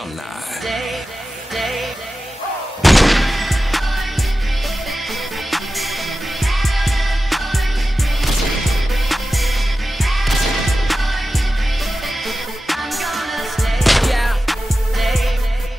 alumni. Day, day. Day,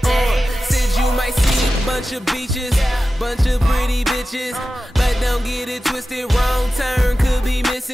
day. said you might see a bunch of beaches, bunch of pretty bitches. But don't get it twisted, wrong turn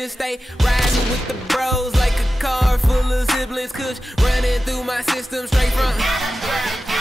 be. Stay riding with the bros like a car full of siblings. Kush running through my system straight from.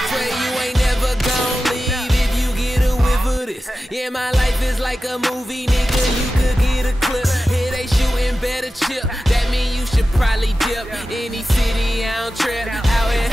Swear you ain't never gon' leave if you get a whiff of this. Yeah, my life is like a movie, nigga. You could get a clip. Here they shooting better chip. That mean you should probably dip. Any city, I don't trip. Out here.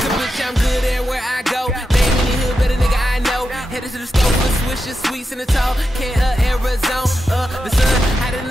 Cause bitch, I'm good at where I go. Any hood, better nigga I know. Headed to the store for Swishers, sweets in the tall. Can uh, Arizona, uh, the in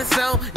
the.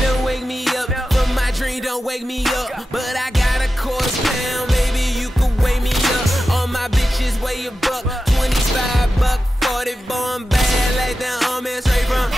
Don't wake me up from my dream, don't wake me up. But I got a quarter pound, maybe you can wake me up. All my bitches weigh a buck, 25 buck, 40 born bad, like that arm man straight from.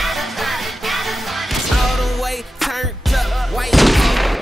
All the way turned up, white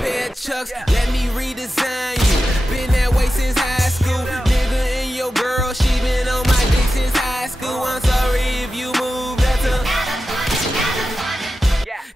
pair of chucks. Let me redesign you. Been that way since high school, nigga. And your girl, she been on my dick since high school. I'm sorry if you moved, that's a.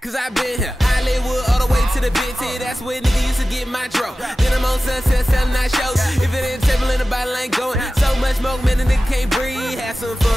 Cause I been here, to the big T. That's where nigga used to get my dro. Then I'm on sunset selling night shows. If it ain't table in the bottle, ain't going. So much smoke, man, the nigga can't breathe. Have some fun,